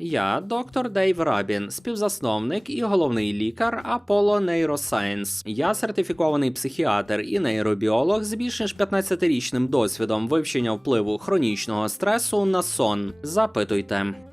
Я доктор Дейв Рабін, співзасновник і головний лікар Apollo Neuroscience. Я сертифікований психіатр і нейробіолог з більш ніж 15-річним досвідом вивчення впливу хронічного стресу на сон. Запитуйте.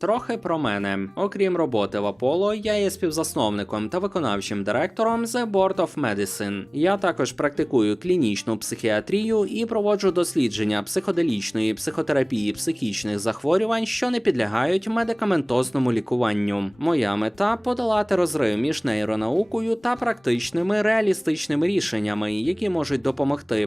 Трохи про мене. Окрім роботи в Apollo, я є співзасновником та виконавчим директором The Board of Medicine. Я також практикую клінічну психіатрію і проводжу дослідження психоделічної психотерапії психічних захворювань, що не підлягають медикаментозному лікуванню. Моя мета подолати розрив між нейронаукою та практичними реалістичними рішеннями, які можуть допомогти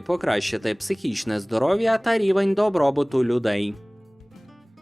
покращити психічне здоров'я та рівень добробуту людей.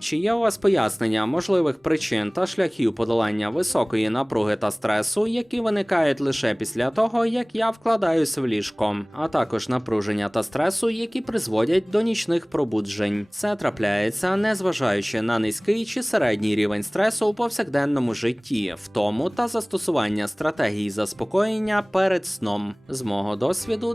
Чи є у вас пояснення можливих причин та шляхів подолання високої напруги та стресу, які виникають лише після того, як я вкладаюсь в ліжко, а також напруження та стресу, які призводять до нічних пробуджень? Це трапляється, незважаючи на низький чи середній рівень стресу у повсякденному житті, втому та застосування стратегій заспокоєння перед сном. З мого досвіду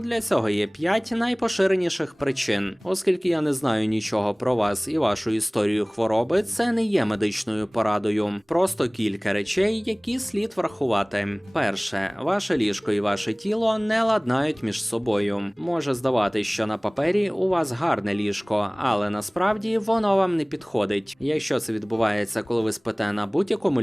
для цього є 5 найпоширеніших причин, оскільки я не знаю нічого про вас і вашу історію хвороби, це не є медичною порадою. Просто кілька речей, які слід врахувати. Перше, ваше ліжко і ваше тіло не ладнають між собою. Може здаватись, що на папері у вас гарне ліжко, але насправді воно вам не підходить. Якщо це відбувається, коли ви спите на будь-якому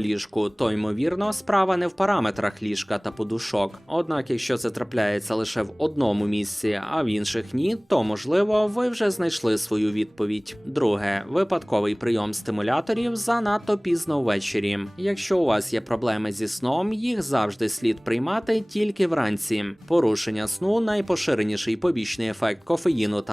ліжку, то ймовірно справа не в параметрах ліжка та подушок. Однак, якщо це трапляється лише в одному місці, а в інших ні, то можливо ви вже знайшли свою відповідь. Друге, випадковий прийом стимуляторів занадто пізно ввечері. Якщо у вас є проблеми зі сном, їх завжди слід приймати тільки вранці. Порушення сну найпоширеніший побічний ефект кофеїну та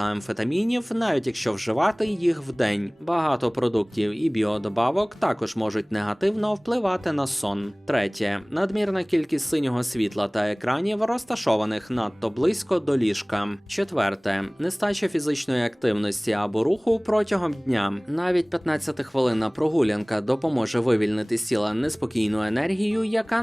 амфетамінів, навіть якщо вживати їх вдень. Багато продуктів і біодобавок також можуть негативно впливати на сон. Третє надмірна кількість синього світла та екранів, розташованих надто близько до ліжка. Четверте нестача фізичної активності або руху протягом дня. Навіть 15-хвилинна прогулянка допоможе вивільнити з тіла неспокійну енергію, яка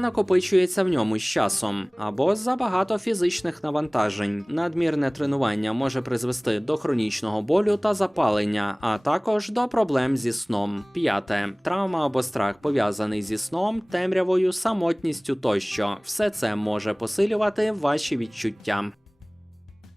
накопичується в ньому з часом, або забагато фізичних навантажень. Надмірне тренування може призвести до хронічного болю та запалення, а також до проблем зі сном. П'яте травма або страх пов'язаний зі сном, темрявою, самотністю тощо. Все це може посилювати ваші відчуття.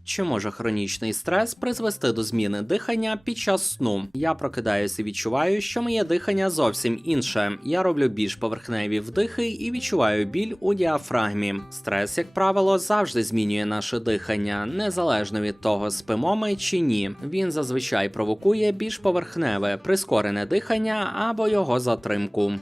Чи може хронічний стрес призвести до зміни дихання під час сну? Я прокидаюся і відчуваю, що моє дихання зовсім інше. Я роблю більш поверхневі вдихи і відчуваю біль у діафрагмі. Стрес, як правило, завжди змінює наше дихання, незалежно від того, спимо ми чи ні. Він зазвичай провокує більш поверхневе, прискорене дихання або його затримку.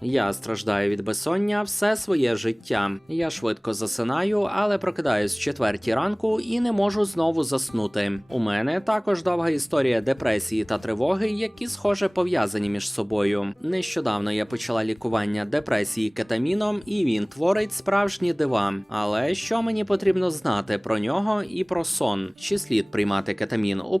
Я страждаю від безсоння все своє життя. Я швидко засинаю, але прокидаюсь в четвертій ранку і не можу знову заснути. У мене також довга історія депресії та тривоги, які схоже пов'язані між собою. Нещодавно я почала лікування депресії кетаміном, і він творить справжні дива. Але що мені потрібно знати про нього і про сон? Чи слід приймати кетамін у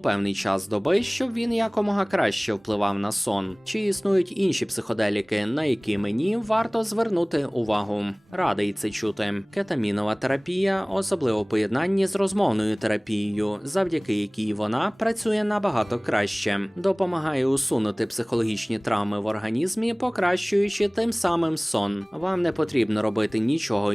певний час доби, щоб він якомога краще впливав на сон? Чи існують інші психоделіки, на які мені варто звернути увагу. Радий це чути. Кетамінова терапія, особливо в поєднанні з розмовною терапією, завдяки якій вона працює набагато краще, допомагає усунути психологічні травми в організмі, покращуючи тим самим сон. Вам не потрібно робити нічого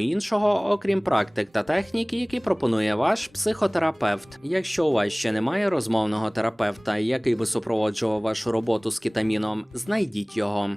іншого, окрім практик та технік, які пропонує ваш психотерапевт. Якщо у вас ще немає розмовного терапевта, який би супроводжував вашу роботу з кетаміном, знайдіть його.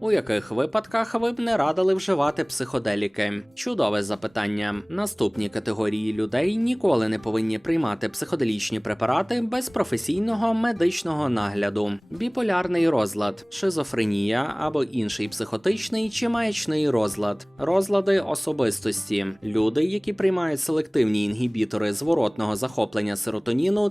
У яких випадках ви б не радили вживати психоделіки? Чудове запитання. Наступні категорії людей ніколи не повинні приймати психоделічні препарати без професійного медичного нагляду. Біполярний розлад, шизофренія або інший психотичний чи маячний розлад, розлади особистості, люди, які приймають селективні інгібітори зворотного захоплення серотоніну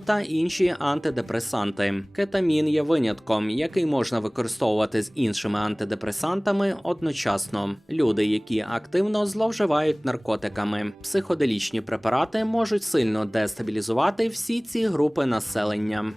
та інші антидепресанти. Кетамін є винятком, який можна використовувати з іншими антидепресантами антидепресантами одночасно. Люди, які активно зловживають наркотиками. Психоделічні препарати можуть сильно дестабілізувати всі ці групи населення.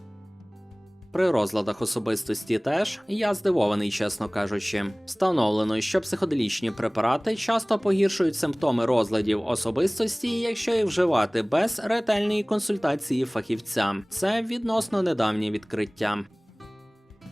При розладах особистості теж я здивований, чесно кажучи. Встановлено, що психоделічні препарати часто погіршують симптоми розладів особистості, якщо їх вживати без ретельної консультації фахівця. Це відносно недавнє відкриття.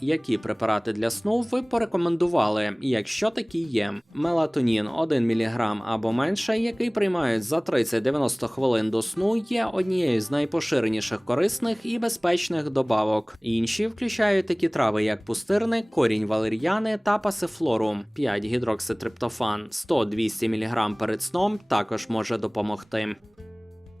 Які препарати для сну ви порекомендували, якщо такі є? Мелатонін 1 мг або менше, який приймають за 30-90 хвилин до сну, є однією з найпоширеніших корисних і безпечних добавок. Інші включають такі трави, як пустирник, корінь валер'яни та пасифлору. 5 гідрокситриптофан 100-200 мг перед сном також може допомогти.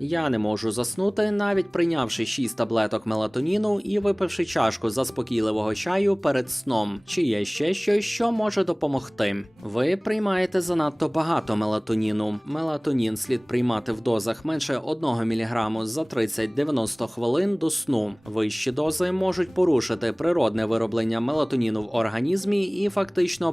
Я не можу заснути, навіть прийнявши 6 таблеток мелатоніну і випивши чашку заспокійливого чаю перед сном. Чи є ще щось, що може допомогти? Ви приймаєте занадто багато мелатоніну. Мелатонін слід приймати в дозах менше 1 мг за 30-90 хвилин до сну. Вищі дози можуть порушити природне вироблення мелатоніну в організмі і фактично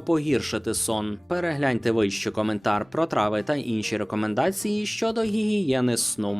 погіршити сон. Перегляньте вище коментар про трави та інші рекомендації щодо гігієни сну.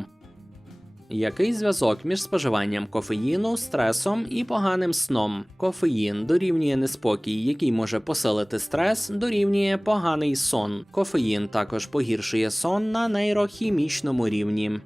Який зв'язок між споживанням кофеїну, стресом і поганим сном? Кофеїн дорівнює неспокій, який може посилити стрес, дорівнює поганий сон. Кофеїн також погіршує сон на нейрохімічному рівні.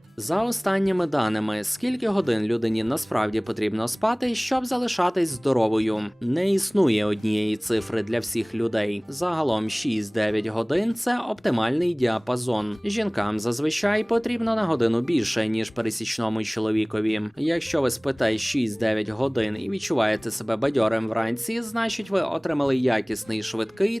За останніми даними, скільки годин людині насправді потрібно спати, щоб залишатись здоровою? Не існує однієї цифри для всіх людей. Загалом 6-9 годин це оптимальний діапазон. Жінкам зазвичай потрібно на годину більше, ніж пересічному чоловікові. Якщо ви спите 6-9 годин і відчуваєте себе бадьорим вранці, значить ви отримали якісний, швидкий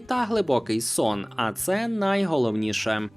та глибокий сон, а це найголовніше.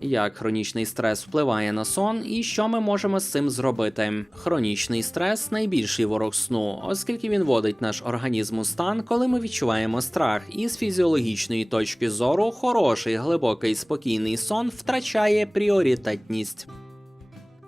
Як хронічний стрес впливає на сон і що ми можемо з цим зробити? Хронічний стрес найбільший ворог сну, оскільки він вводить наш організм у стан, коли ми відчуваємо страх, і з фізіологічної точки зору хороший, глибокий, спокійний сон втрачає пріоритетність.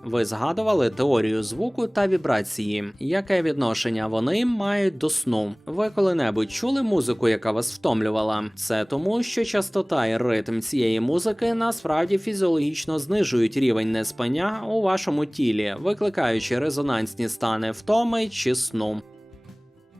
Ви згадували теорію звуку та вібрації. Яке відношення вони мають до сну? Ви коли-небудь чули музику, яка вас втомлювала? Це тому, що частота і ритм цієї музики насправді фізіологічно знижують рівень неспання у вашому тілі, викликаючи резонансні стани втоми чи сну.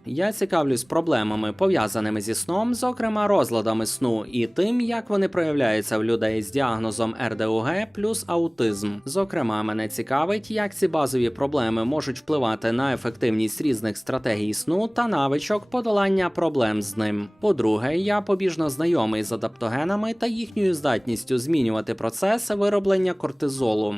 Я цікавлюсь проблемами, пов'язаними зі сном, зокрема розладами сну, і тим, як вони проявляються в людей з діагнозом РДУГ плюс аутизм. Зокрема, мене цікавить, як ці базові проблеми можуть впливати на ефективність різних стратегій сну та навичок подолання проблем з ним. По-друге, я побіжно знайомий з адаптогенами та їхньою здатністю змінювати процес вироблення кортизолу.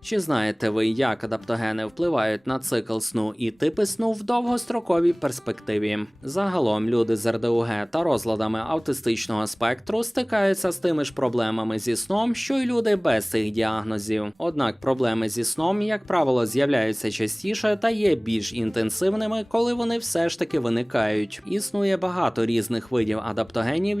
Чи знаєте ви, як адаптогени впливають на цикл сну і типи сну в довгостроковій перспективі? Загалом люди з РДУГ та розладами аутистичного спектру стикаються з тими ж проблемами зі сном, що й люди без цих діагнозів. Однак проблеми зі сном, як правило, з'являються частіше та є більш інтенсивними, коли вони все ж таки виникають. Існує багато різних видів адаптогенів,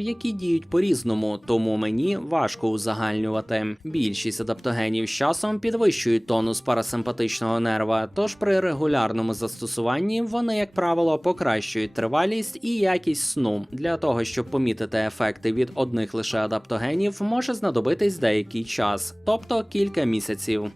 які діють по-різному, тому мені важко узагальнювати. Більшість адаптогенів з часом підвищують тонус парасимпатичного нерва, тож при регулярному застосуванні вони, як правило, покращують тривалість і якість сну. Для того, щоб помітити ефекти від одних лише адаптогенів, може знадобитись деякий час, тобто кілька місяців.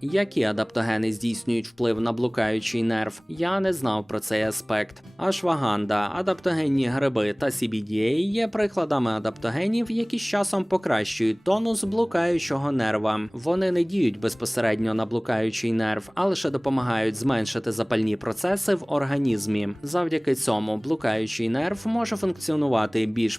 Які адаптогени здійснюють вплив на блукаючий нерв? Я не знав про цей аспект. Ашваганда, адаптогенні гриби та CBDA є прикладами адаптогенів, які з часом покращують тонус блукаючого нерва. Вони не діють безпосередньо на блукаючий нерв, а лише допомагають зменшити запальні процеси в організмі. Завдяки цьому блукаючий нерв може функціонувати більш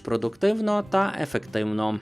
продуктивно та ефективно.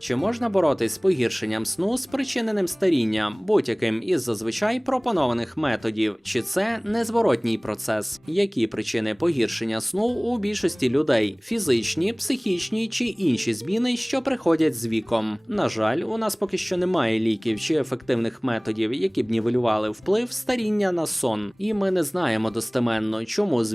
Чи можна боротись з погіршенням сну, спричиненим старінням, будь-яким із зазвичай пропонованих методів, чи це незворотній процес? Які причини погіршення сну у більшості людей фізичні, психічні чи інші зміни, що приходять з віком? На жаль, у нас поки що немає ліків чи ефективних методів, які б нівелювали вплив старіння на сон, і ми не знаємо достеменно, чому з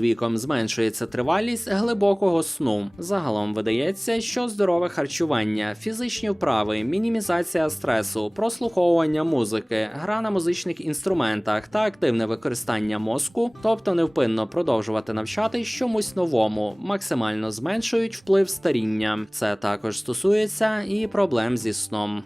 віком зменшується тривалість глибокого сну. Загалом видається, що здорове харчування, фізичні фізичні вправи, мінімізація стресу, прослуховування музики, гра на музичних інструментах та активне використання мозку, тобто невпинно продовжувати навчатись чомусь новому, максимально зменшують вплив старіння. Це також стосується і проблем зі сном.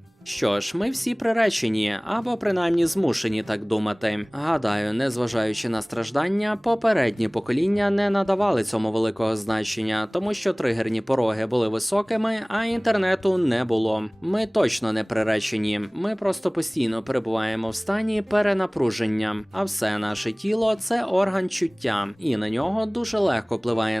Що ж, ми всі приречені, або принаймні змушені так думати. Гадаю, незважаючи на страждання, попередні покоління не надавали цьому великого значення, тому що тригерні пороги були високими, а інтернету не було. Ми точно не приречені. Ми просто постійно перебуваємо в стані перенапруження, а все наше тіло це орган чуття, і на нього дуже легко впливає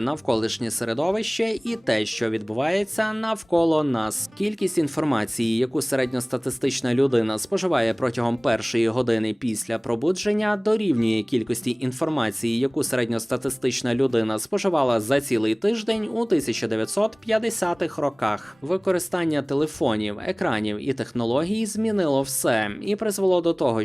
навколишнє середовище і те, що відбувається навколо нас. Кількість інформації, яку середньостатистична людина споживає протягом першої години після пробудження, дорівнює кількості інформації, яку середньостатистична людина споживала за цілий тиждень у 1950-х роках. Використання телефонів, екранів і технологій змінило все і призвело до того,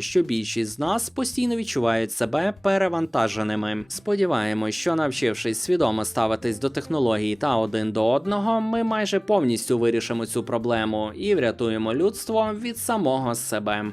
що більшість з нас постійно відчувають себе перевантаженими. Сподіваємось, що навчившись свідомо ставитись до технологій та один до одного, ми майже повністю вирішимо цю проблему і врятуємо людство від самого себе.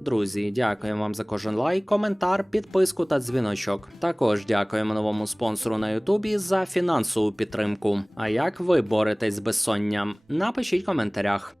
Друзі, дякуємо вам за кожен лайк, коментар, підписку та дзвіночок. Також дякуємо новому спонсору на Ютубі за фінансову підтримку. А як ви боретесь з безсонням? Напишіть в коментарях.